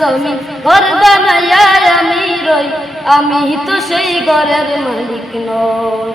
জমিন ঘর বানাইয়া আমি রই। আমি তো সেই ঘরের মালিক নই।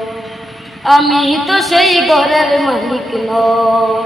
আমি তো সেই ঘরের মালিক নই।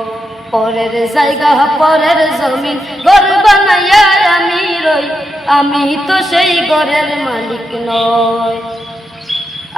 পরের জায়গা, পরের জমিন ঘর বানাইয়া আমি রই। আমি তো সেই ঘরের মালিক নই।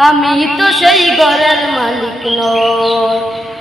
আমি তো সেই ঘরের মালিক নই।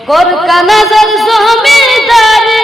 গরু কানাজার জমিদারি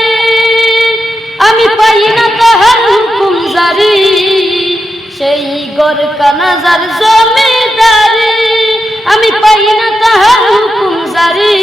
আমি পাই না। জারি সেই গর কানাজার জমিদারি। আমি পাই না তাহার হুকুম জারি।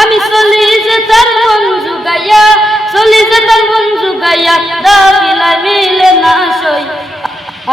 আমি চলি যে তার মন জুগাইয়া, চলি যে তার মন জুগাইয়া দাবিলা মিলে না সই।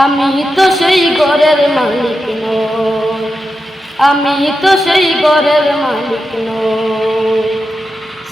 আমি তো সেই ঘরের মালিক নই। আমি তো সেই ঘরের মালিক নই।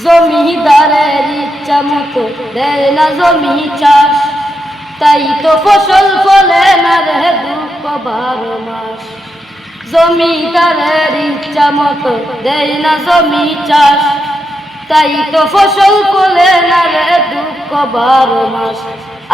জমিদারের ইচ্ছা মতো দেয় না জমি চাষ। তাই তো ফসল ফলে না রে দুঃখ বারো মাস। জমিদারের ইচ্ছা মতো দেয় না জমি চাষ। তাই তো ফসল ফলে না রে দুঃখ বারো মাস।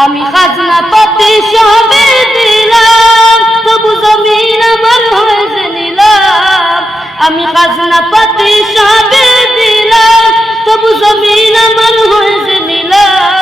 আমি খাজনা পাতি সবে দিলাম, তবু জমিন আমার হয়েছে নিলাম। আমি খাজনা পাতি সবে